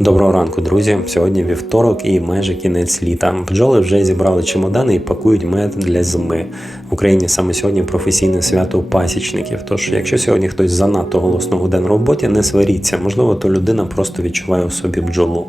Доброго ранку, друзі. Сьогодні вівторок і майже кінець літа. Бджоли вже зібрали чемодани і пакують мед для зими. В Україні саме сьогодні професійне свято пасічників. Тож, якщо сьогодні хтось занадто голосно гуде на роботі, не сваріться. Можливо, то людина просто відчуває у собі бджолу.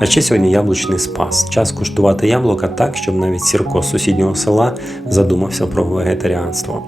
А ще сьогодні яблучний спас. Час куштувати яблука так, щоб навіть Сірко з сусіднього села задумався про вегетаріанство.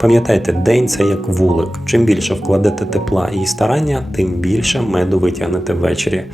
Пам'ятайте, день це як вулик. Чим більше вкладете тепла і старання, тим більше меду витягнете ввечері.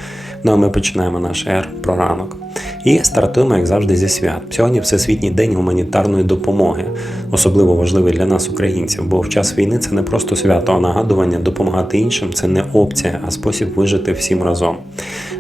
Ну а ми починаємо наш ер про ранок. І стартуємо, як завжди, зі свят. Сьогодні Всесвітній день гуманітарної допомоги, особливо важливий для нас, українців, бо в час війни це не просто свято, а нагадування допомагати іншим це не опція, а спосіб вижити всім разом.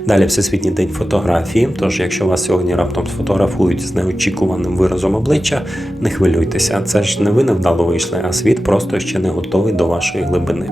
Далі Всесвітній день фотографії. Тож, якщо вас сьогодні раптом сфотографують з неочікуваним виразом обличчя, не хвилюйтеся. Це ж не ви невдало вийшли, а світ просто ще не готовий до вашої глибини.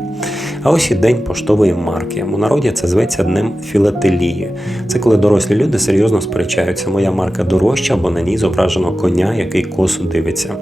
А ось і день поштової марки. У народі це зветься днем філателії. Це коли дорослі люди серйозно сперечаються, моя марка дорожча, бо на ній зображено коня, який косо дивиться.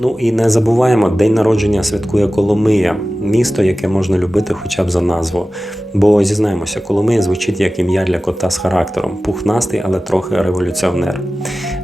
Ну і не забуваємо, день народження святкує Коломия, місто, яке можна любити хоча б за назву. Бо зізнаємося, Коломия звучить як ім'я для кота з характером, пухнастий, але трохи революціонер.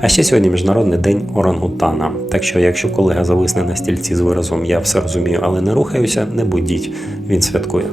А ще сьогодні міжнародний день орангутана. Так що, якщо колега зависне на стільці з виразом Я все розумію, але не рухаюся, не будіть, він святкує.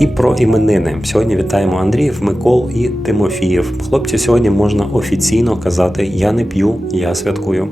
І про іменини. Сьогодні вітаємо Андріїв, Микол і Тимофіїв. Хлопці, сьогодні можна офіційно казати Я не п'ю, я святкую.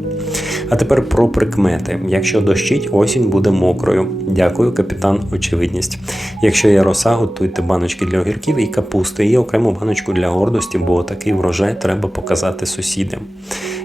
А тепер про прикмети. Якщо дощить, осінь буде мокрою. Дякую, капітан, очевидність. Якщо є роса, готуйте баночки для огірків і капусти, і окрему баночку для гордості, бо такий врожай треба показати сусідам.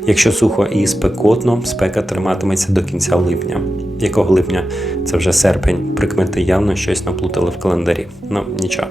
Якщо сухо і спекотно, спека триматиметься до кінця липня. Якого липня? Це вже серпень. Прикмети явно щось наплутали в календарі. Ну нічого.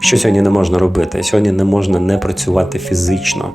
Що сьогодні не можна робити? Сьогодні не можна не працювати фізично.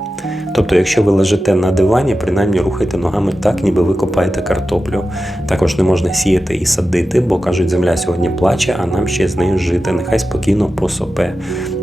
Тобто, якщо ви лежите на дивані, принаймні рухайте ногами так, ніби ви копаєте картоплю. Також не можна сіяти і садити, бо кажуть, земля сьогодні плаче, а нам ще з нею жити. Нехай спокійно посопе.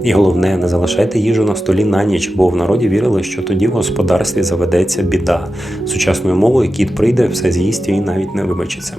І головне, не залишайте їжу на столі на ніч, бо в народі вірили, що тоді в господарстві заведеться біда. Сучасною мовою кіт прийде, все з'їсть і навіть не вибачиться.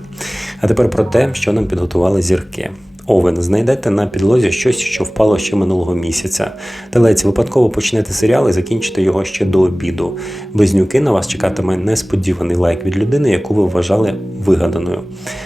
А тепер про те, що нам підготували зірки. Овен, знайдете на підлозі щось, що впало ще минулого місяця. Телець, випадково почнете серіал і закінчите його ще до обіду. Близнюки на вас чекатиме несподіваний лайк від людини, яку ви вважали вигаданою.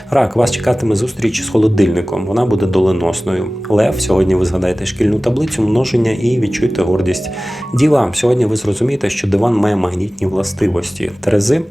Рак, вас чекатиме зустріч з холодильником, вона буде доленосною. Лев, сьогодні ви згадаєте шкільну таблицю множення і відчуйте гордість. Діва, сьогодні ви зрозумієте, що диван має магнітні властивості. Терези,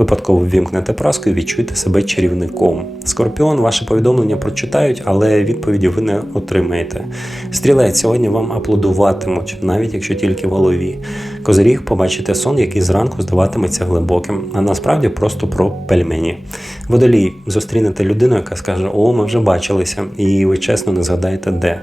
випадково ввімкнете праску і відчуйте себе чарівником. Скорпіон, ваше повідомлення прочитають, але відповіді ви не отримаєте. Стрілець, сьогодні вам аплодуватимуть, навіть якщо тільки в голові. Козиріг, побачите сон, який зранку здаватиметься глибоким, а насправді просто про пельмені. Водолій, зустрінете людину, яка скаже, о, ми вже бачилися, і ви чесно не згадаєте де.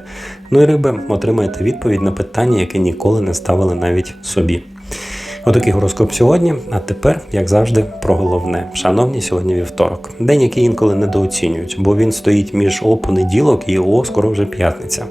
Ну і риби, отримаєте відповідь на питання, яке ніколи не ставили навіть собі. Отакий гороскоп сьогодні. А тепер, як завжди, про головне. Шановні, сьогодні вівторок. День, який інколи недооцінюють, бо він стоїть між о понеділок і о скоро вже п'ятниця.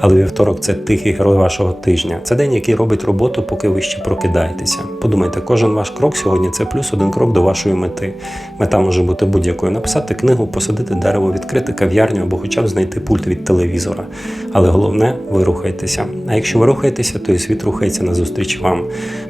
Але вівторок це тихий герой вашого тижня. Це день, який робить роботу, поки ви ще прокидаєтеся. Подумайте, кожен ваш крок сьогодні це плюс один крок до вашої мети. Мета може бути будь-якою: написати книгу, посадити дерево, відкрити кав'ярню або хоча б знайти пульт від телевізора. Але головне, ви рухаєтеся. А якщо ви рухаєтеся, то і світ рухається назустріч вам.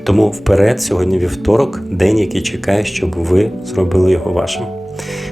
Тому вперед сьогодні вівторок, день, який чекає, щоб ви зробили його вашим.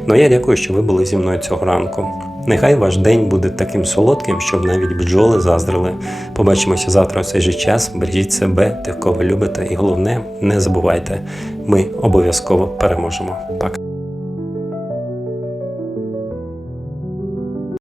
Ну а я дякую, що ви були зі мною цього ранку. Нехай ваш день буде таким солодким, щоб навіть бджоли заздрили. Побачимося завтра у цей же час. Бережіть себе, тих, кого любите, і головне, не забувайте, ми обов'язково переможемо. Пока.